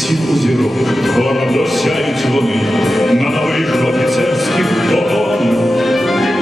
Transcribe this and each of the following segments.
Сів у зірок, гордо сяють вони на нових офіцерських погон.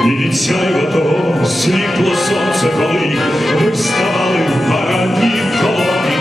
І від сяйва того світло сонце, коли ви вставали в парадній колоні.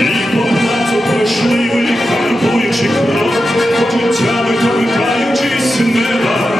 І по плацу пройшли ви, харкуючи кров, почуттями торкаючись неба,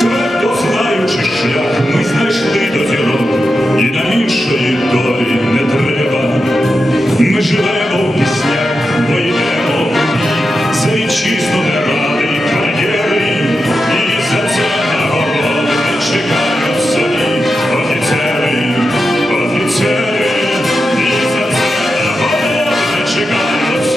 твердо знаючи шлях, ми знайшли до зірок, і на іншої долі не треба. Ми живемо в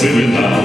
сивина,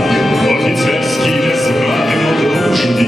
офіцерські не зрадимо дружбі,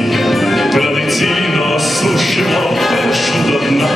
традиційно сушимо першу до дна,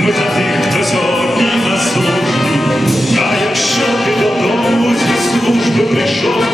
ми за тих, хто сьогодні на службі, а якщо ти додому зі служби прийшов,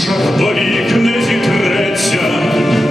душах повік не зітреться.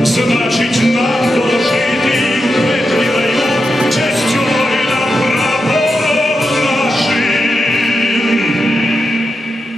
Значить, нам дожити і в пеклі раю честю воїна прапором нашим.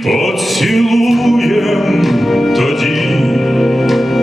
Поцілуєм тоді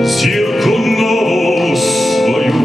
зірку нову свою,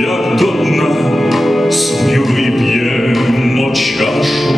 як до дна свою вип'ємо чашу.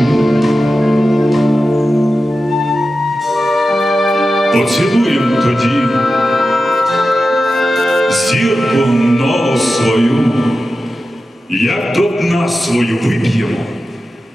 Поцілуєм тоді зірку нову свою, як до дна свою вип'ємо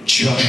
чашу.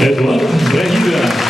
Едуард Брагіда.